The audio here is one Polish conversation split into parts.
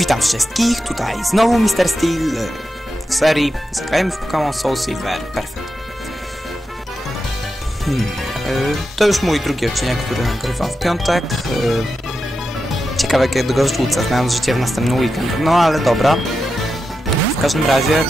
Witam wszystkich, tutaj znowu Mr. Steel e, w serii Zagrajmy w Pokémon Soul Silver. Perfekt. Hmm, e, to już mój drugi odcinek, który nagrywam w piątek. E, Ciekawe kiedy go rzucę, znając życie w następny weekend. No ale dobra. W każdym razie mm,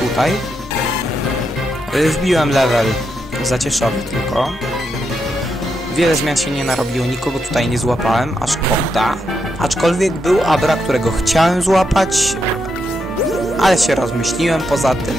tutaj wbiłem level zacieszowy tylko. Wiele zmian się nie narobiło, nikogo tutaj nie złapałem, a szkoda. Aczkolwiek był Abra, którego chciałem złapać, ale się rozmyśliłem. Poza tym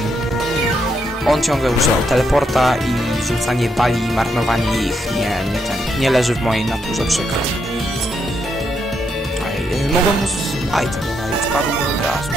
on ciągle używał teleporta i rzucanie bali i marnowanie ich nie, nie, ten, nie leży w mojej naturze, przykro. Aj, y, mogę mu z... Aj, to no, wpadł razu.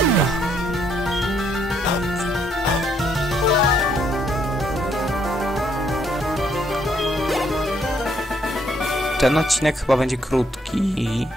Ten odcinek chyba będzie krótki.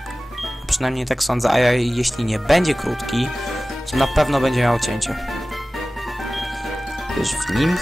Przynajmniej tak sądzę, a jeśli nie będzie krótki, to na pewno będzie miał cięcie. Wiesz, w nim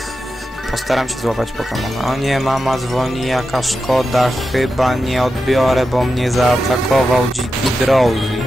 postaram się złapać Pokemona. O nie, mama dzwoni, jaka szkoda, chyba nie odbiorę, bo mnie zaatakował dziki Drowsy.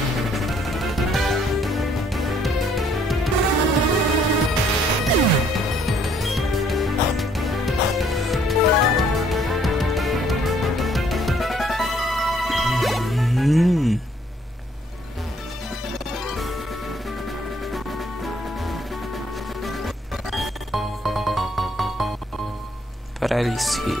Perelis Hill.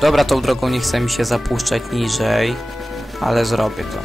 Dobra, tą drogą nie chce mi się zapuszczać niżej, ale zrobię to.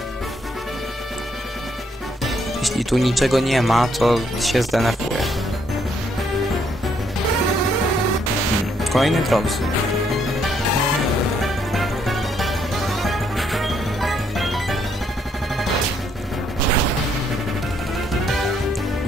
Jeśli tu niczego nie ma, to się zdenerwuję. Hmm, kolejny Trolls.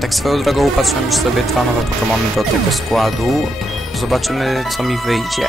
Tak swoją drogą upatrzyłem już sobie dwa nowe Pokémony do tego składu. Zobaczymy co mi wyjdzie.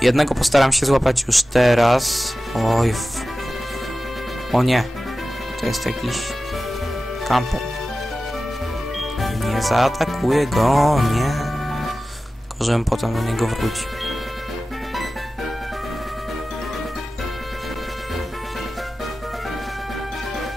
Jednego postaram się złapać już teraz. Oj. W... O nie. To jest jakiś kamper. Nie zaatakuję go, nie. Tylko żebym potem do niego wrócił.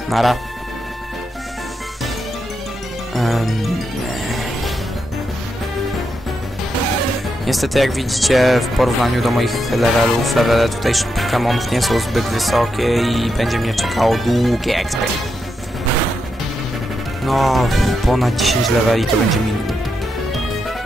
Nara. Em, Niestety jak widzicie w porównaniu do moich levelów, levele tutejszych Pokémonów nie są zbyt wysokie i będzie mnie czekało długie XP. No, ponad 10 leveli to będzie minimum.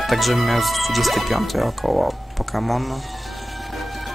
Także miał z 25 około Pokémon.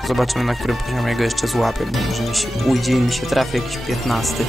Zobaczymy na którym poziomie go jeszcze złapię, bo może mi się ujdzie i mi się trafi jakiś 15.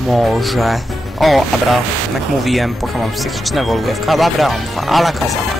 Może. O, Abra, jak mówiłem, Pokémon psychiczny ewoluuje w Kadabra, on ma Alakazama.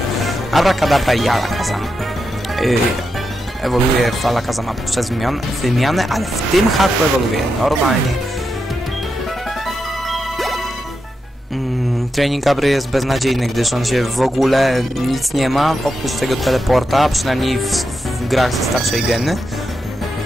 Abracadabra i Alakazam. Yy, ewoluuje w Alakazama poprzez wymian, wymianę, ale w tym haku ewoluuje normalnie. Mm, trening Abry jest beznadziejny, gdyż on się w ogóle nic nie ma, oprócz tego teleporta, przynajmniej w, w grach ze starszej geny.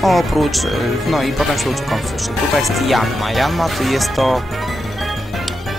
Oprócz, yy, no i potem się uczy Confusion. Tutaj jest Janma. Janma to jest to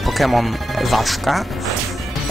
Pokémon ważka,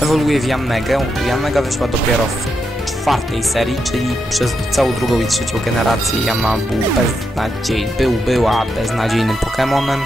ewoluuje w Jammegę. Jammega wyszła dopiero w czwartej serii, czyli przez całą drugą i trzecią generację Yama był beznadziej, był, była beznadziejnym Pokémonem.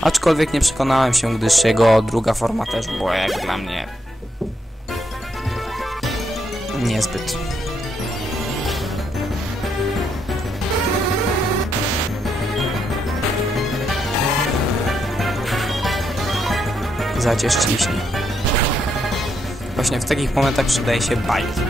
Aczkolwiek nie przekonałem się, gdyż jego druga forma też była jak dla mnie niezbyt. Zacież ciśnij. Właśnie w takich momentach przydaje się bite.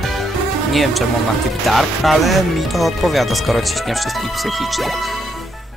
Nie wiem czemu on ma typ dark, ale mi to odpowiada, skoro ciśnie wszystkich psychicznych.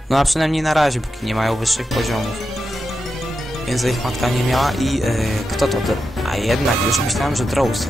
No a przynajmniej na razie, póki nie mają wyższych poziomów. Więc ich matka nie miała i yy, kto to? A jednak już myślałem, że Drowsy.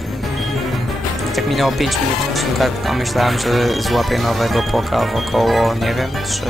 I tak minęło 5 minut odcinka, a myślałem, że złapię nowego poka w około, nie wiem, 3.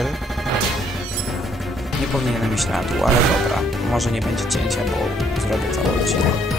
Nie powinienem iść na dół, ale dobra. Może nie będzie cięcia, bo zrobię cały odcinek.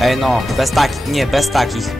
Ej no, bez takich, nie, bez takich.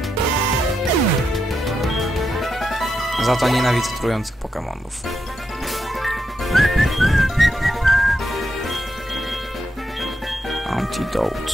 Za to nienawidzę trujących Pokemonów. Antidote.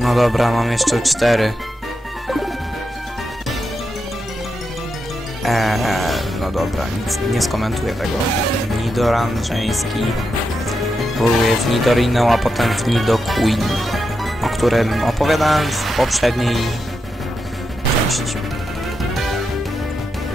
No dobra, mam jeszcze cztery. Eee, no dobra, nic, nie skomentuję tego. Nidoran ewoluuje w Nidorinę, a potem w Nidoqueen, o którym opowiadałem w poprzedniej części.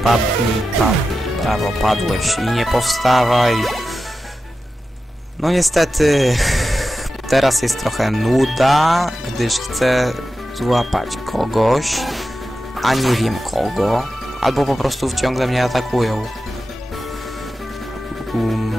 Padnij, padnij, brawo, padłeś i nie powstawaj. No niestety, teraz jest trochę nuda, gdyż chcę złapać kogoś, a nie wiem kogo, albo po prostu ciągle mnie atakują. Um,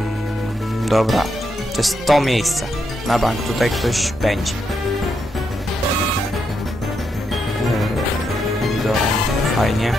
dobra, to jest to miejsce. Na bank, tutaj ktoś będzie. Yy, fajnie.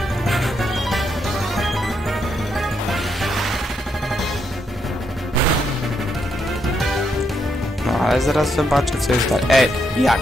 No ale zaraz zobaczę co jest dalej. Ej, jak?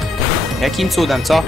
Jakim cudem, co?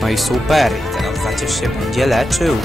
No i super, i teraz zacież się będzie leczył.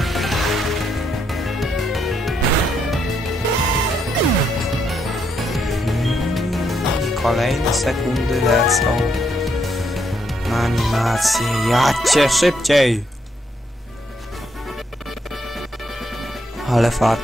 Kolejne sekundy lecą. Na animację. Ja cię szybciej! Ale fat.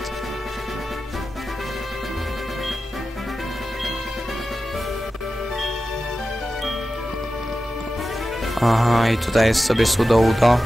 Aha, i tutaj jest sobie sudo udo.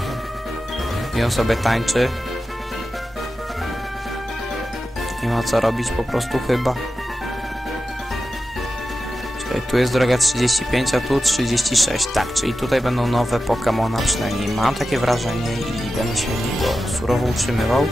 I on sobie tańczy. Nie ma co robić po prostu chyba. Tu jest droga 35, a tu 36. Tak, czyli tutaj będą nowe Pokémona, przynajmniej mam takie wrażenie i będę się niego surowo utrzymywał.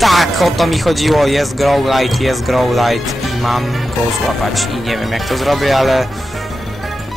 Tak, o to mi chodziło, jest Growlite, jest Growlite i mam go złapać. I nie wiem jak to zrobię, ale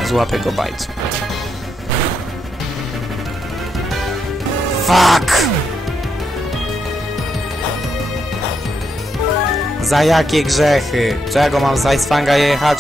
złapię go bajcu. Fuck! Za jakie grzechy? Czy ja go mam z Icefanga jechać?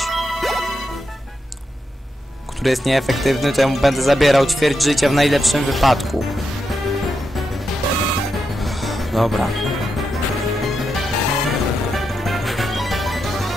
Który jest nieefektywny, to ja mu będę zabierał ćwierć życia w najlepszym wypadku. Dobra.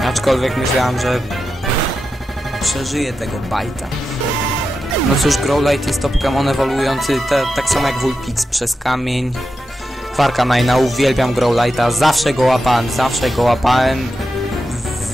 Aczkolwiek myślałem, że przeżyję tego bajta. No cóż, Growlite jest to Pokémon ewoluujący te, tak samo jak Vulpix przez kamień. Farkanina, uwielbiam Growlite'a, zawsze go łapałem, zawsze go łapałem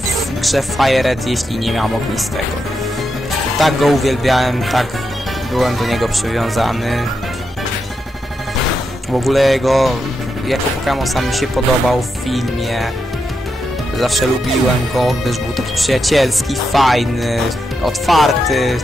w grze Fire Red, jeśli nie miałem ognistego. Tak go uwielbiałem, tak byłem do niego przywiązany. W ogóle jego jako Pokémon sam mi się podobał w filmie. Zawsze lubiłem go, gdyż był taki przyjacielski, fajny, otwarty,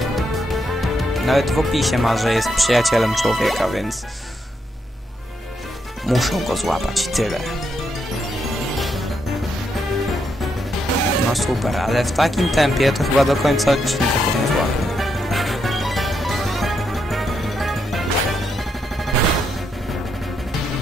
nawet w opisie ma, że jest przyjacielem człowieka, więc muszą go złapać tyle. No super, ale w takim tempie to chyba do końca odcinka go nie złapię.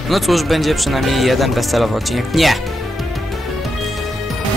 No cóż, będzie przynajmniej jeden bezcelowy odcinek. Nie!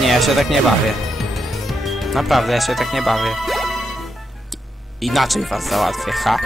Nie, ja się tak nie bawię. Naprawdę, ja się tak nie bawię. Inaczej was załatwię, ha.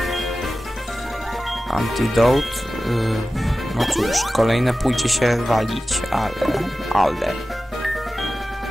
Antidote. Yy, no cóż, kolejne pójdzie się walić, ale... Ale...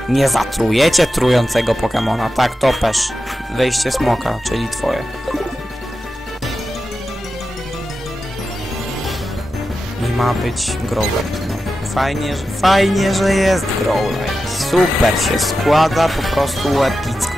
Nie zatrujecie trującego Pokemona, tak, topesz. Wejście smoka, czyli twoje. I ma być Growlite. No. Fajnie, że, fajnie, że jest Growlite. Super się składa, po prostu epicko.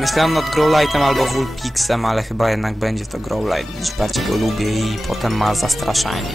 Myślałem nad Growlite'em albo Vulpixem, ale chyba jednak będzie to Growlite, gdyż bardziej go lubię i potem ma zastraszanie.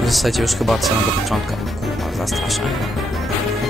W zasadzie już chyba od samego początku ma zastraszanie.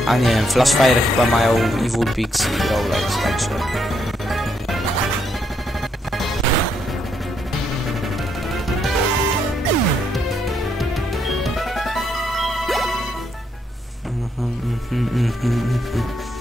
A nie wiem, Flashfire chyba mają i Vulpix i Growlite, także... Mhm, mhm, mhm, mhm.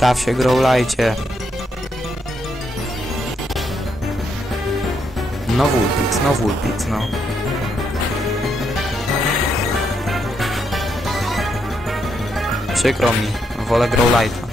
Traw się, Growlite. No Vulpix, no Vulpix, no. Przykro mi, wolę Growlite'a.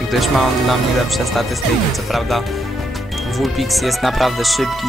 Gdyż ma on na mnie lepsze statystyki, co prawda Vulpix jest naprawdę szybki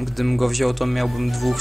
Gdybym go wziął, to miałbym dwóch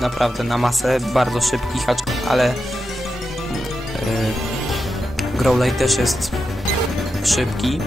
naprawdę na masę bardzo szybkich, acz- ale yy, Growlite też jest szybki.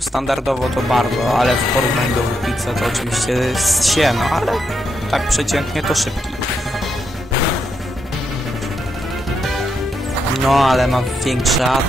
Standardowo to bardzo, ale w porównaniu do Wupica to oczywiście jest się, no ale tak przeciętnie to szybki. No, ale ma większy atak.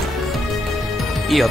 I o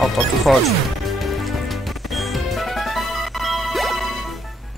o to tu chodzi.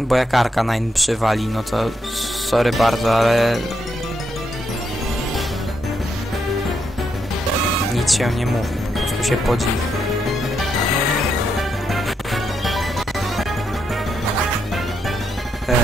Bo jak Arcanine przywali, no to sorry bardzo, ale... Nic się nie mówi, po prostu się podziwi. E,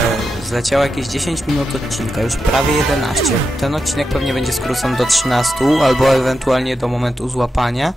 Zleciało jakieś 10 minut odcinka, już prawie 11. Ten odcinek pewnie będzie skrócony do 13, albo ewentualnie do momentu złapania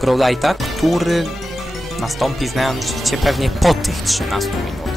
Growlite'a, który nastąpi, znając życie, pewnie po tych 13 minutach.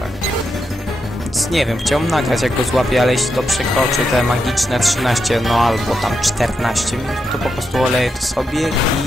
Nie wiem, chciałbym nagrać jak go złapię, ale jeśli to przekroczy te magiczne 13, no albo tam 14 minut, to po prostu oleję to sobie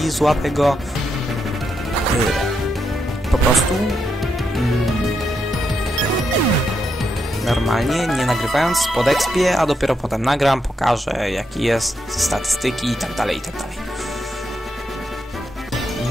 i złapię go y, po prostu mm, normalnie, nie nagrywając pod expie, a dopiero potem nagram, pokażę jaki jest statystyki i tak dalej, i tak dalej.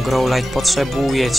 Growlite potrzebuje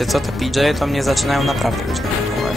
Czy co te PJ to mnie zaczynają naprawdę już denerwować.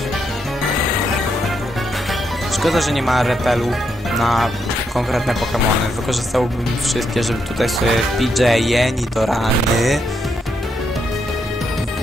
Szkoda, że nie ma repelu na konkretne Pokémony. Wykorzystałbym wszystkie, żeby tutaj sobie PJ, Yeni, to rany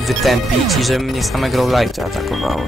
wytępić i żeby mnie same Growlite atakowały.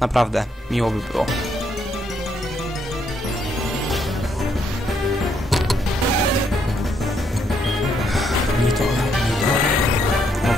Naprawdę, miło by było.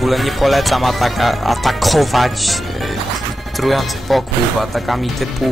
Ogóle nie polecam ataka, atakować yy, trujących pokłów atakami typu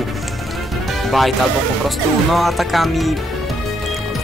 bite albo po prostu no atakami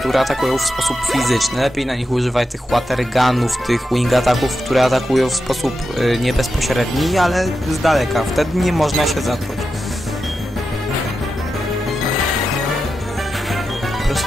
które atakują w sposób fizyczny. Lepiej na nich używać tych watergunów, tych wing ataków, które atakują w sposób y, nie bezpośredni, ale z daleka. Wtedy nie można się zatruć.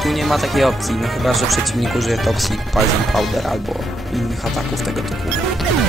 Prostu nie ma takiej opcji, no chyba, że przeciwnik użyje Toxic, Poison Powder albo innych ataków tego typu. Mhm.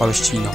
Olścino.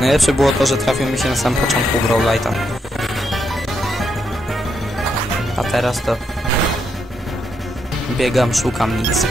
Najlepsze było to, że trafił mi się na samym początku Growlite'a. A teraz to... Biegam, szukam nic.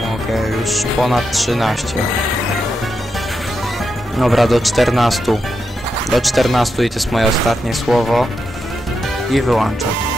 Mogę już ponad 13. Dobra, do 14. Do 14 i to jest moje ostatnie słowo. I wyłączam.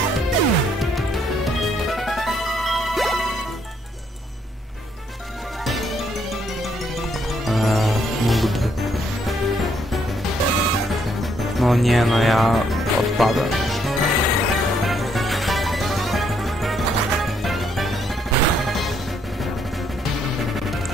Nie, no ja odpadam.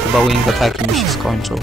Chyba wing ataki mi się skończył.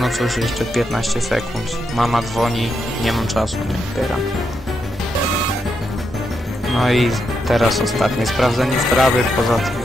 No cóż, jeszcze 15 sekund. Mama dzwoni, nie mam czasu, nie odbieram. No i teraz ostatnie sprawdzenie sprawy, poza tym.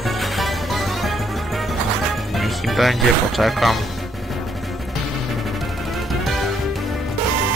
Będzie, poczekam.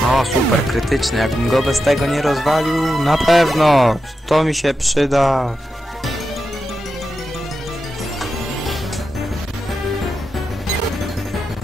No super, krytyczny. Jakbym go bez tego nie rozwalił, na pewno. To mi się przyda.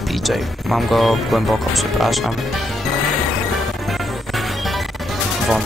PJ. Mam go głęboko, przepraszam. Won.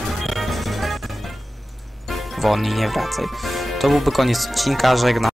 Won i nie wracaj. To byłby koniec odcinka, żegnam.